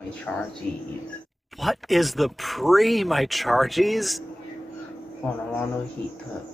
My charges. What is the pre, my charges? Phone I want no heat up.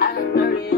I got 30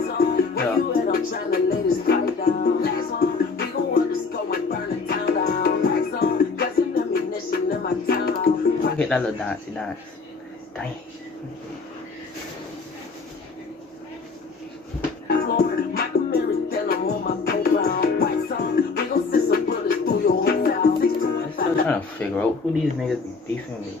whole house. Six to I'm still trying to figure out who these niggas be beefing with.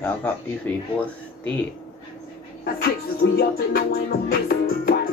Y'all got beef with boys dead. At sixes, we up and no ain't no missing.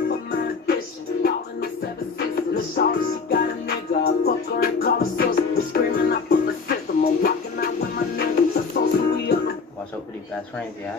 Best friends, yeah?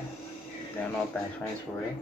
They're not best friends for real.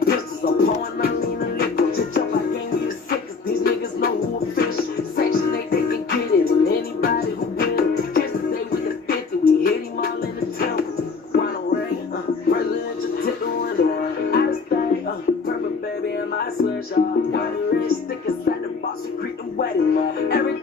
pistols. I'm pouring, I mean a liquor. To jump, I the sickest. These niggas know who official. Section 8, they can get it. And anybody who win. Yesterday with the 50, we hit him all in the temple. Ronald Reagan, uh, presidential ticket window. Out of state, uh, purple baby in my sweatshirt. Whitey red stick inside the box, creep the wedding up. Every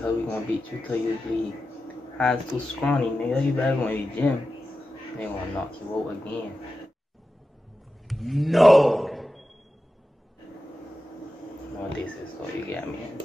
Wait, how we gonna beat you till you bleed? Hands too scrawny, nigga. You better go to the gym. They gonna knock you out again. No! No, this is what you got, man.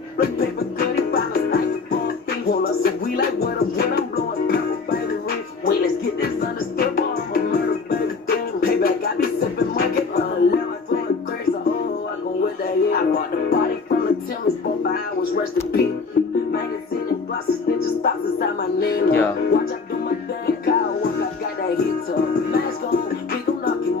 Red paper goodie bottles like four feet. Roll up some weed like what I'm when I'm blowing purple baby roof. Wait, let's get this understood. Boy, I'm a murder baby thing. Payback, I be sipping monkey on the left foot of grace. Oh, I go with that yeah. I bought the body Timbers, bought by hours, rest in peace. Magazine and glasses, ninja stops inside my name. Yeah. Watch I do my thing, Kyle work, I got that heat up. Mask on, we gon' knock him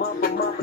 up, I'm up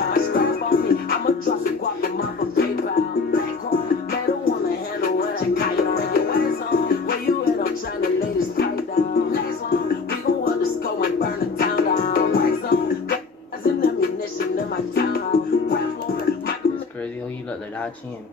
out. Scrap on me, I'ma drop some guap, I'm up and PayPal. Black on, they don't wanna handle what I got. You bring your ass on, where you at? I'm tryna lay this pipe down. Blacks on, we gon' work the scope and burn the town down. Wax on, got some ammunition in my town. Rap Lord, Michael It's crazy how you look like that chin.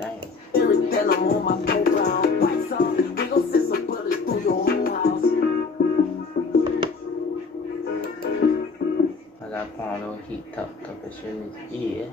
Damn. Mary, then I'm on my pole ground. White song, we gon' send some bullets through your whole house. I got put on a little heat top top of shit. Yeah.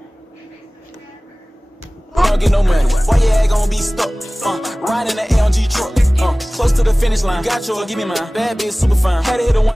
I don't get no money. Why your ass gonna be stuck? Uh, riding the LG truck. Uh, close to the finish line. Got yours, give me mine. Bad bitch, super fine. Had to hit a one.